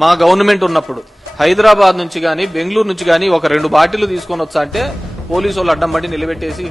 మా గవర్నమెంట్ ఉన్నప్పుడు. హైదరాబాద్ నుంచి కానీ బెంగళూరు నుంచి కానీ ఒక రెండు బాటిల్ తీసుకొని వచ్చా అంటే పోలీసు వాళ్ళు అడ్డం పడి నిలబెట్టేసి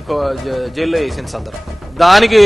జైల్లో వేసిన సందర్భం. దానికి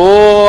ఓ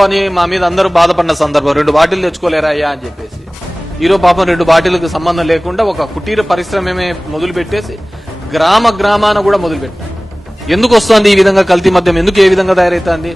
అని మా మీద అందరూ బాధపడిన సందర్భం. రెండు బాటిల్ తెచ్చుకోలేరా అయ్యా అని చెప్పేసి. ఈరో పాపం రెండు బాటిల్కి సంబంధం లేకుండా ఒక కుటీర పరిశ్రమమే మొదలు పెట్టేసి గ్రామ గ్రామాన కూడా మొదలుపెట్టారు ఎందుకు వస్తుంది ఈ విధంగా కల్తీ మద్యం? ఎందుకు ఏ విధంగా తయారైతుంది?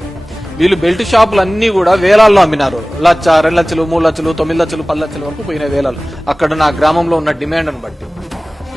వీళ్ళు బెల్ట్ షాపులు అన్ని కూడా వేలాల్లో అమ్మినారు. లచ్చ రెండు లక్షలు మూడు లక్షలు తొమ్మిది లక్షలు పది లక్షల వరకు పోయిన వేలాలు. అక్కడ నా గ్రామంలో ఉన్న డిమాండ్ని బట్టి.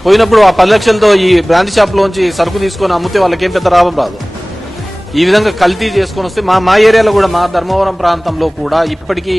పోయినప్పుడు ఆ పది లక్షలతో ఈ బ్రాండ్ షాప్ లోంచి సరుకు తీసుకొని అమ్మితే వాళ్ళకేం పెద్ద లాభం రాదు. ఈ విధంగా కల్తీ చేసుకొని వస్తే మా మా ఏరియాలో కూడా మా ధర్మవరం ప్రాంతంలో కూడా ఇప్పటికీ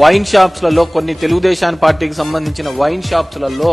వైన్ షాప్స్లలో కొన్ని తెలుగుదేశం పార్టీకి సంబంధించిన వైన్ షాప్స్లలో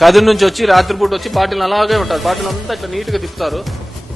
కదిరి నుంచి వచ్చి రాత్రిపూట వచ్చి బాటిల్ అలాగే ఉంటారు. బాటిల్ అంతా ఇట్లా నీట్గా తిప్పుతారు.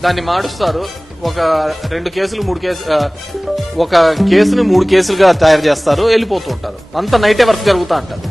దాన్ని మాడుస్తారు. ఒక రెండు కేసులు మూడు కేసు ఒక కేసుని మూడు కేసులుగా తయారు చేస్తారు వెళ్ళిపోతూ ఉంటారు. అంత నైటే వర్క్ జరుగుతూ అంటారు.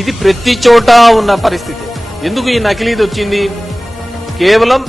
ఇది ప్రతి చోట ఉన్న పరిస్థితి. ఎందుకు ఈ నకిలీది వచ్చింది? కేవలం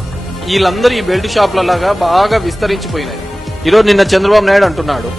వీళ్ళందరూ ఈ బెల్ట్ షాపులలాగా బాగా విస్తరించిపోయినాయి. ఈరోజు నిన్న చంద్రబాబు నాయుడు అంటున్నాడు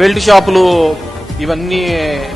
బెల్ట్ షాపులు ఇవన్నీ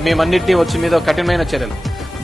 మేమన్నిటినీ వచ్చి మీద కఠినమైన చర్యలు.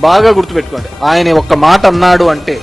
బాగా గుర్తుపెట్టుకోండి ఆయన ఒక్క మాట అన్నాడు అంటే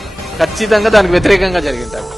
ఖచ్చితంగా దానికి వ్యతిరేకంగా జరిగింటాడు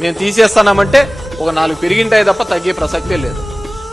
మేము తీసేస్తానామంటే ఒక నాలుగు పెరిగింటాయి తప్ప తగ్గే ప్రసక్తే లేదు.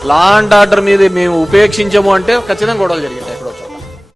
లా అండ్ ఆర్డర్ మీద మేము ఉపేక్షించము అంటే ఖచ్చితంగా గొడవలు జరిగింటాయి.